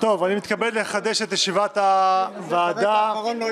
טוב, אני מתכבד לחדש את ישיבת הוועדה. לא.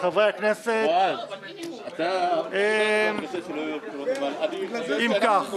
חברי הכנסת. אה. אם כך,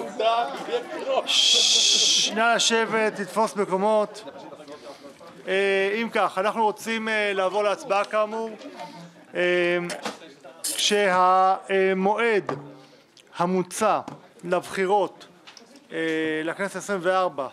נא לשבת, לתפוס מקומות. אה, אם כך, אנחנו רוצים אה, לעבור להצבעה כאמור, אה, כשהמועד המוצע לבחירות אה, לכנסת העשרים-וארבע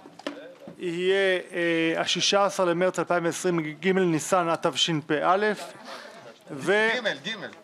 יהיה אה, ה-16 למרץ 2020, ג' ניסן התשפ"א,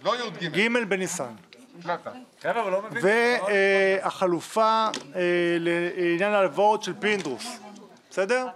לא י"ג. ג' בניסן. החלטת. והחלופה אה, לעניין ההלוואות של פינדרוס, בסדר?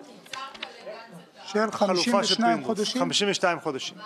של חלופה של 52 פינדרוס, חודשים. 52 חודשים.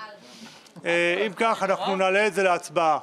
אה, אם כך, אנחנו נעלה את זה להצבעה,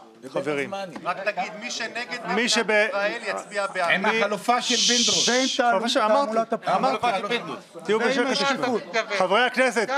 מי שנגד מי מדינת שב- ישראל יצביע בעד. עם החלופה של פינדרוס. ואין חלופה של- אמרתי, תעמולת הבחירות. תהיו בשקט תשמעו. חברי הכנסת,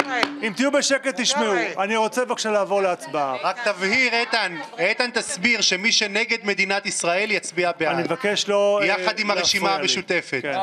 אם תהיו בשקט תשמעו. אני רוצה בבקשה לעבור להצבעה. רק תבהיר, איתן, איתן תסביר שמי שנגד מדינת ישראל יצביע אני בעד. מבקש לא... יחד עם הרשימה. המשותפת. כן.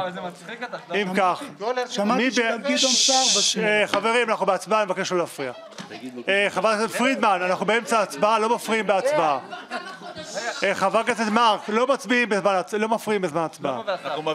אם כך, מי שמעתי שגם ב- גדעון סער ש- בשמאל. אה, חברים, אנחנו בהצבעה, אני מבקש לא להפריע. אה, חברת הכנסת פרידמן, אנחנו באמצע ההצבעה, לא לא לא הצבעה.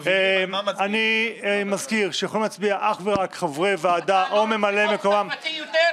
אה, אני מזכיר שיכולים להצביע אך ורק חברי ועדה או ממלא מקומם.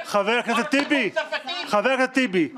חבר הכנסת טיבי, חבר הכנסת טיבי,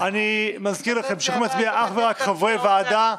אני מזכיר לכם שיכולים להצביע אך ורק חברי ועדה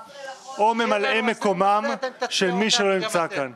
או ממלאי מקומם של מי שלא נמצא כאן.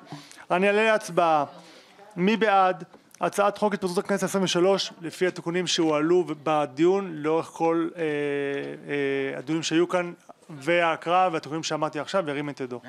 הצעת חוק התפזרות הכנסת העשרים ושלוש לפי התיקונים שהועלו בדיון לאורך כל אה, אה, הדיונים שהיו כאן וההקראה והתיקונים שאמרתי עכשיו ירים את ידו.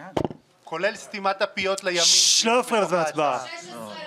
כולל סתימת הפיות לימין. ששש, לא להפריע בזמן ההצבעה.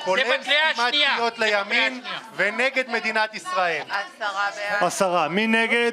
כולל בקריאה סתימת השנייה. פיות לימין ונגד מדינת ישראל. עשרה בעד. עשרה. מי נגד?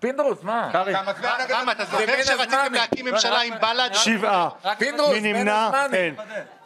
פינדרוס, מה? קרעי. רם, אתה זוכר שרציתם. להקים ממשלה עם בל"ד? שבעה. פינדרוס, מי נמנע? אין.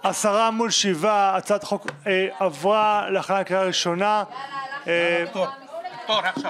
עשרה מול שבעה, הצעת החוק אה, עברה להכנה לקריאה ראשונה.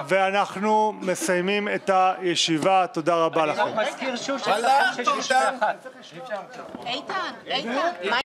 ואנחנו מסיימים את הישיבה, תודה רבה לכם.